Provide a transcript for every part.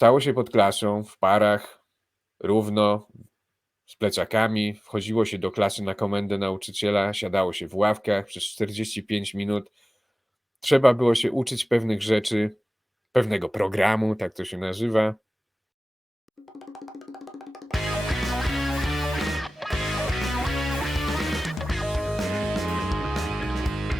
stało się pod klasą, w parach, równo, z plecakami. Wchodziło się do klasy na komendę nauczyciela, siadało się w ławkach przez 45 minut. Trzeba było się uczyć pewnych rzeczy, pewnego programu, tak to się nazywa.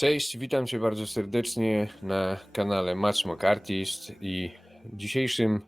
Cześć, witam Cię bardzo serdecznie na kanale Matchmok Artist i dzisiejszym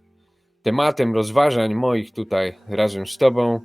tematem rozważań moich tutaj razem z Tobą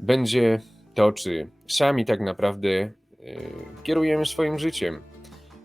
będzie to, czy sami tak naprawdę e, kierujemy swoim życiem.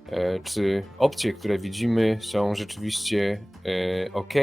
E, Czy opcje, które widzimy, są rzeczywiście ok,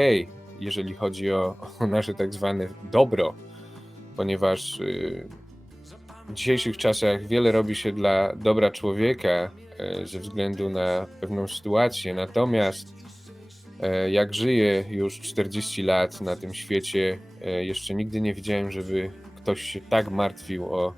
jeżeli chodzi o, o nasze tak zwane dobro, ponieważ e, w dzisiejszych czasach wiele robi się dla dobra człowieka e, ze względu na pewną sytuację. Natomiast e, jak żyję już 40 lat na tym świecie, e, jeszcze nigdy nie widziałem, żeby ktoś się tak martwił o,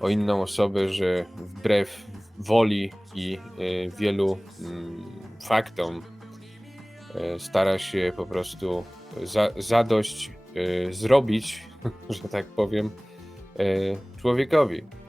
o inną osobę, że wbrew woli i e, wielu mm, faktom e, stara się po prostu za, zadość e, zrobić, że tak powiem, e, człowiekowi.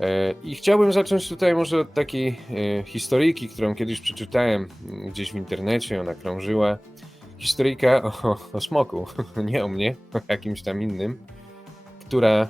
E, I chciałbym zacząć tutaj może od takiej e, historyjki, którą kiedyś przeczytałem gdzieś w internecie, ona krążyła. Historyjka o, o smoku, nie o mnie, o jakimś tam innym, która e,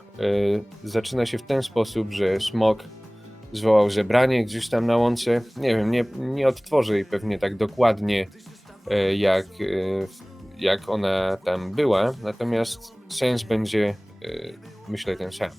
zaczyna się w ten sposób, że smok zwołał zebranie gdzieś tam na łące. Nie wiem, nie, nie odtworzę jej pewnie tak dokładnie, jak, jak ona tam była, natomiast sens będzie, myślę, ten sam.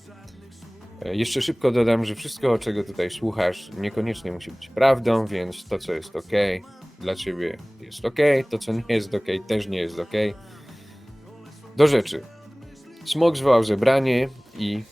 E, Jeszcze szybko dodam, że wszystko, czego tutaj słuchasz, niekoniecznie musi być prawdą, więc to, co jest ok, dla ciebie jest ok, to, co nie jest ok, też nie jest ok. Do rzeczy. Smok zwołał zebranie i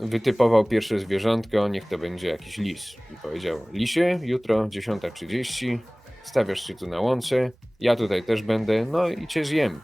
wytypował pierwsze zwierzątko, niech to będzie jakiś lis. I powiedział: Lisie, jutro 10.30, stawiasz się tu na łące, ja tutaj też będę, no i cię zjem.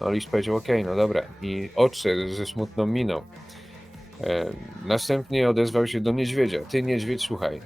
No, lis powiedział: Okej, no dobra. I odszedł ze smutną miną. E, Następnie odezwał się do niedźwiedzia. Ty, niedźwiedź, słuchaj.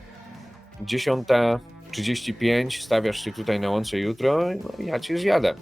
10.35, stawiasz się tutaj na łące jutro, no ja cię zjadam.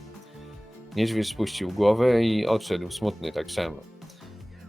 Niedźwiedź spuścił głowę i odszedł smutny tak samo.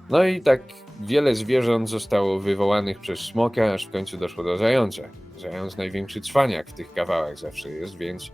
No i tak wiele zwierząt zostało wywołanych przez smoka, aż w końcu doszło do zająca. Zając największy cwaniak w tych kawałach zawsze jest, więc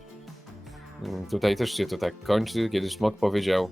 mm, tutaj też się to tak kończy, kiedy smok powiedział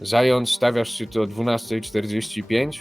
Zając, stawiasz się tu o 12.45?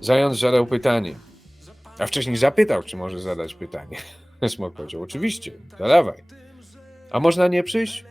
Zając zadał pytanie. A wcześniej zapytał, czy może zadać pytanie. Smok powiedział, oczywiście, zadawaj. A można nie przyjść?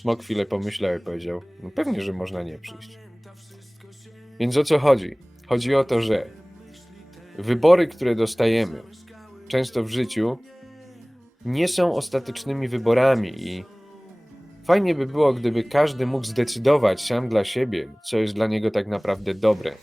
Smok chwilę pomyślał i powiedział, no pewnie, że można nie przyjść. Więc o co chodzi? Chodzi o to, że wybory, które dostajemy często w życiu, nie są ostatecznymi wyborami i fajnie by było, gdyby każdy mógł zdecydować sam dla siebie, co jest dla niego tak naprawdę dobre,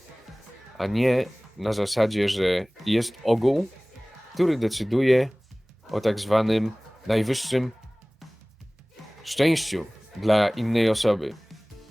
a nie na zasadzie, że jest ogół, który decyduje o tak zwanym najwyższym szczęściu dla innej osoby.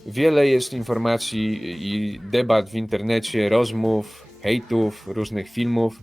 Wiele jest informacji i debat w internecie, rozmów, hejtów, różnych filmów,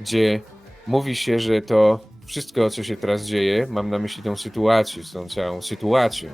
gdzie mówi się, że to wszystko, co się teraz dzieje, mam na myśli tą sytuację, tą całą sytuacją,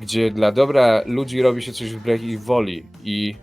gdzie dla dobra ludzi robi się coś wbrew ich woli i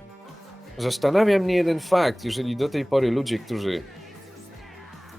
zastanawia mnie jeden fakt, jeżeli do tej pory ludzie, którzy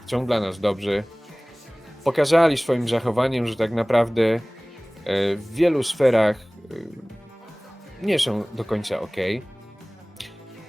chcą dla nas dobrze, pokazali swoim zachowaniem, że tak naprawdę e, w wielu sferach e, nie są do końca ok,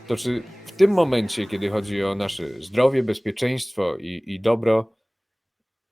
to czy w tym momencie, kiedy chodzi o nasze zdrowie, bezpieczeństwo i, i dobro,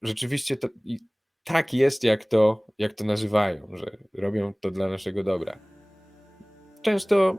rzeczywiście to tak jest, jak to, jak to nazywają, że robią to dla naszego dobra. Często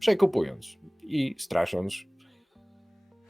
przekupując i strasząc.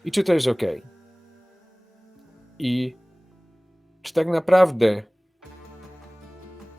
I czy to jest ok? I czy tak naprawdę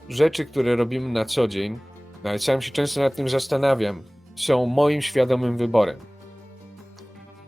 rzeczy, które robimy na co dzień, nawet sam się często nad tym zastanawiam, są moim świadomym wyborem.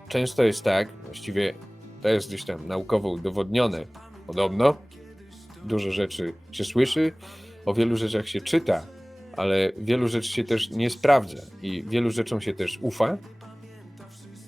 Często jest tak, właściwie to jest gdzieś tam naukowo udowodnione, podobno. Dużo rzeczy się słyszy, o wielu rzeczach się czyta, ale wielu rzeczy się też nie sprawdza i wielu rzeczom się też ufa.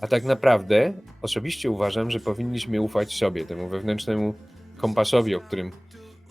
A tak naprawdę osobiście uważam, że powinniśmy ufać sobie, temu wewnętrznemu kompasowi, o którym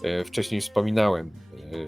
e, wcześniej wspominałem e,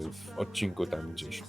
w odcinku tam gdzieś.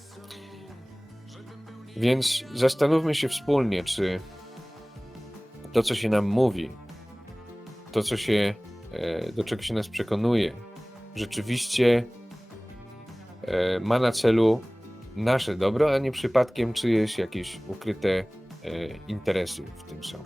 Więc zastanówmy się wspólnie, czy to, co się nam mówi, to, co się, e, do czego się nas przekonuje, rzeczywiście ma na celu nasze dobro, a nie przypadkiem czyjeś jakieś ukryte e, interesy w tym są. E,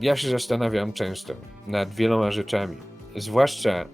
Ja się zastanawiam często nad wieloma rzeczami, zwłaszcza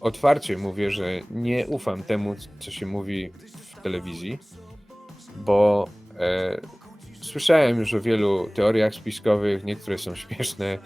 otwarcie mówię, że nie ufam temu, co się mówi w telewizji, bo e, słyszałem już o wielu teoriach spiskowych, niektóre są śmieszne,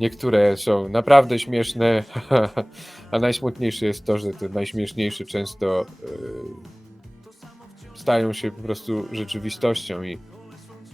niektóre są naprawdę śmieszne, a najsmutniejsze jest to, że te najśmieszniejsze często e, stają się po prostu rzeczywistością i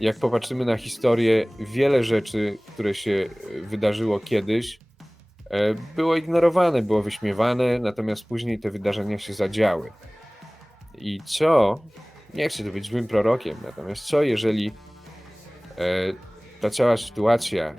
jak popatrzymy na historię, wiele rzeczy, które się e, wydarzyło kiedyś, e, było ignorowane, było wyśmiewane, natomiast później te wydarzenia się zadziały. I co, nie chcę tu być złym prorokiem, natomiast co jeżeli e, ta cała sytuacja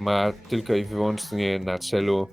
ma tylko i wyłącznie na celu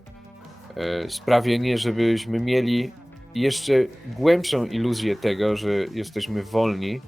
e, sprawienie, żebyśmy mieli jeszcze głębszą iluzję tego, że jesteśmy wolni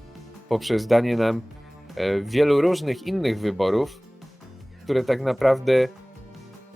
poprzez danie nam e, wielu różnych innych wyborów, które tak naprawdę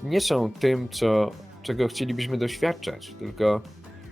nie są tym, co, czego chcielibyśmy doświadczać, tylko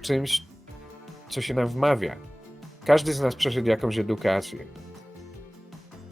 czymś, co się nam wmawia. Każdy z nas przeszedł jakąś edukację.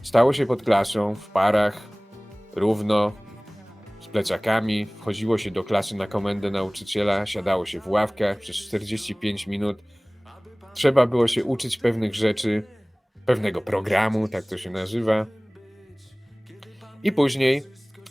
Stało się pod klasą, w parach, równo, z plecakami, wchodziło się do klasy na komendę nauczyciela, siadało się w ławkach przez 45 minut. Trzeba było się uczyć pewnych rzeczy, pewnego programu, tak to się nazywa. I później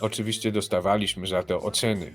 oczywiście dostawaliśmy za to oceny.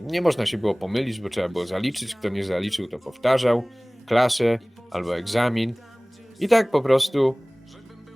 Nie można się było pomylić, bo trzeba było zaliczyć. Kto nie zaliczył, to powtarzał klasę albo egzamin. I tak po prostu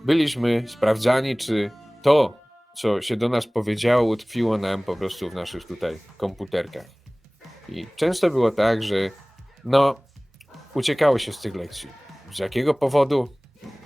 byliśmy sprawdzani, czy to, co się do nas powiedziało, utkwiło nam po prostu w naszych tutaj komputerkach. I często było tak, że no, uciekało się z tych lekcji. Z jakiego powodu?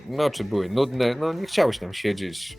No, czy były nudne? No, nie chciało się tam siedzieć.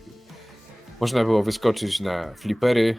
Można było wyskoczyć na flipery,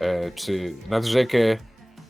e, czy nad rzekę,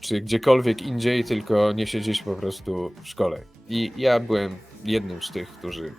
czy gdziekolwiek indziej, tylko nie siedzieć po prostu w szkole. I ja byłem jednym z tych, którzy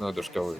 no, do szkoły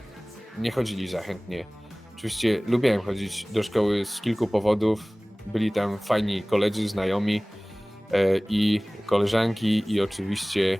nie chodzili za chętnie. Oczywiście lubiłem chodzić do szkoły z kilku powodów. Byli tam fajni koledzy, znajomi e, i koleżanki, i oczywiście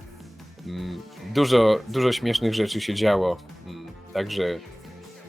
mm, dużo, dużo śmiesznych rzeczy się działo. Mm, Także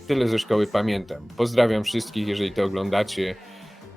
tyle ze szkoły pamiętam. Pozdrawiam wszystkich, jeżeli to oglądacie.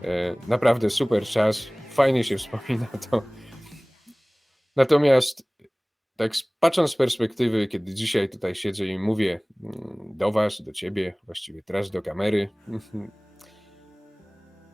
E, Naprawdę super czas. Fajnie się wspomina to. Natomiast tak patrząc z perspektywy, kiedy dzisiaj tutaj siedzę i mówię mm, do was, do ciebie, właściwie teraz do kamery,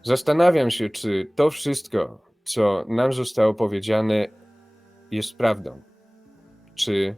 zastanawiam się, czy to wszystko, co nam zostało powiedziane, jest prawdą. Czy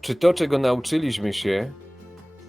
czy to, czego nauczyliśmy się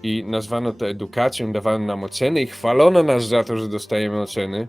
i nazwano to edukacją, dawano nam oceny i chwalono nas za to, że dostajemy oceny,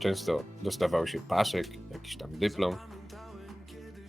często dostawał się pasek, jakiś tam dyplom.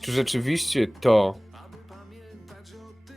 Czy rzeczywiście to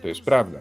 to jest prawda?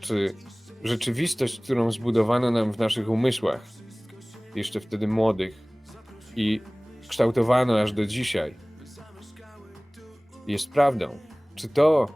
Czy rzeczywistość, którą zbudowano nam w naszych umysłach, jeszcze wtedy młodych i kształtowano aż do dzisiaj, jest prawdą? Czy to,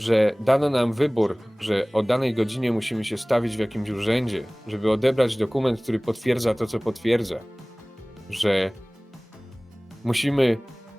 że dano nam wybór, że o danej godzinie musimy się stawić w jakimś urzędzie, żeby odebrać dokument, który potwierdza to, co potwierdza, że musimy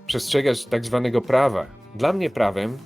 przestrzegać tak zwanego prawa. Dla mnie prawem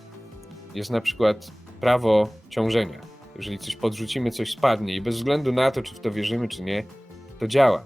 jest na przykład prawo ciążenia. Jeżeli coś podrzucimy, coś spadnie i bez względu na to, czy w to wierzymy, czy nie, to działa.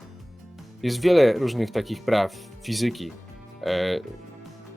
Jest wiele różnych takich praw fizyki.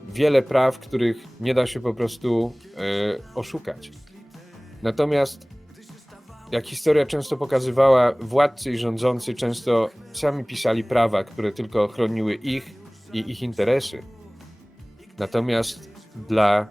Wiele praw, których nie da się po prostu e, oszukać. Natomiast, jak historia często pokazywała, władcy i rządzący często sami pisali prawa, które tylko chroniły ich i ich interesy. Natomiast dla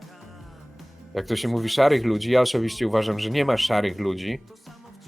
jak to się mówi, szarych ludzi. Ja osobiście uważam, że nie ma szarych ludzi.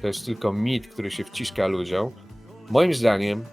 To jest tylko mit, który się wciska ludziom. Moim zdaniem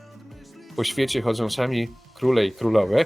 po świecie chodzą sami króle i królowe,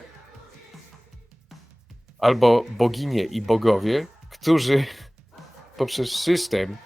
albo boginie i bogowie, którzy poprzez system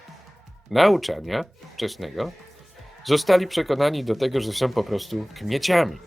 nauczania wczesnego zostali przekonani do tego, że są po prostu kmieciami.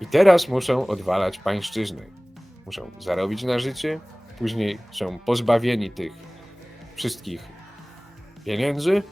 I teraz muszą odwalać pańszczyznę. Muszą zarobić na życie, później są pozbawieni tych wszystkich pieniędzy.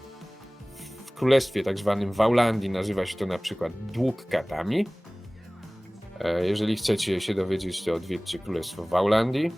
W królestwie tak zwanym Waulandii nazywa się to na przykład dług katami. E, Jeżeli chcecie się dowiedzieć, to odwiedźcie Królestwo Waulandii.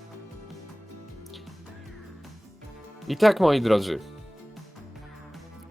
I tak, moi drodzy,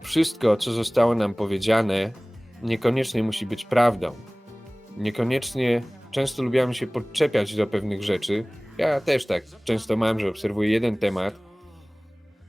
wszystko, co zostało nam powiedziane, niekoniecznie musi być prawdą. Niekoniecznie często lubiamy się podczepiać do pewnych rzeczy. Ja też tak często mam, że obserwuję jeden temat,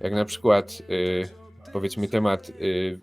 jak na przykład y, powiedzmy temat y,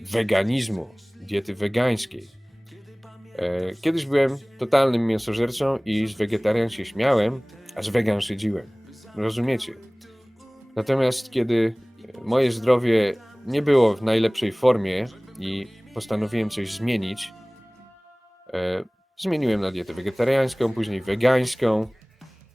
weganizmu, diety wegańskiej. E, Kiedyś byłem totalnym mięsożercą i z wegetarian się śmiałem, a z wegan szydziłem. Rozumiecie? Natomiast kiedy moje zdrowie nie było w najlepszej formie i postanowiłem coś zmienić, e, zmieniłem na dietę wegetariańską, później wegańską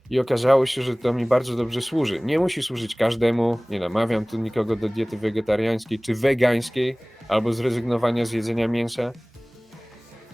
i okazało się, że to mi bardzo dobrze służy. Nie musi służyć każdemu, nie namawiam tu nikogo do diety wegetariańskiej czy wegańskiej albo zrezygnowania z jedzenia mięsa.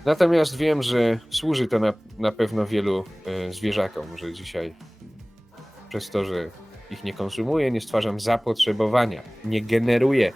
Natomiast wiem, że służy to na, na pewno wielu e, zwierzakom, że dzisiaj przez to, że ich nie konsumuję, nie stwarzam zapotrzebowania, nie generuję,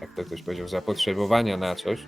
jak to ktoś powiedział, zapotrzebowania na coś.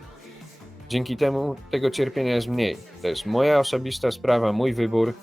Dzięki temu tego cierpienia jest mniej. To jest moja osobista sprawa, mój wybór.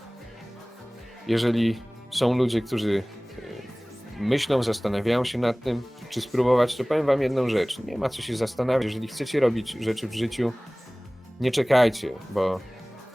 Jeżeli są ludzie, którzy e, myślą, zastanawiają się nad tym, czy spróbować, to powiem wam jedną rzecz. Nie ma co się zastanawiać. Jeżeli chcecie robić rzeczy w życiu, nie czekajcie, bo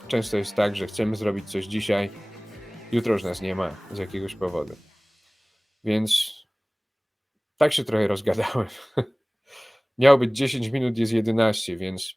często jest tak, że chcemy zrobić coś dzisiaj, jutro już nas nie ma z jakiegoś powodu. Więc tak się trochę rozgadałem. Miało być 10 minut, jest 11, więc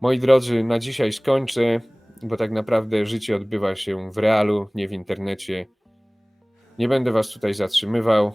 moi drodzy, na dzisiaj skończę, bo tak naprawdę życie odbywa się w realu, nie w internecie. Nie będę was tutaj zatrzymywał.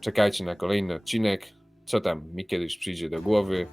Czekajcie na kolejny odcinek. Co tam mi kiedyś przyjdzie do głowy,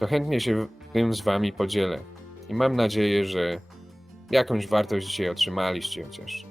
to chętnie się tym z wami podzielę. I mam nadzieję, że jakąś wartość dzisiaj otrzymaliście, chociaż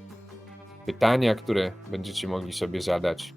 pytania, które będziecie mogli sobie zadać.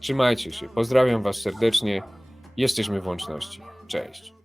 Trzymajcie się. Pozdrawiam was serdecznie. Jesteśmy w łączności. Cześć.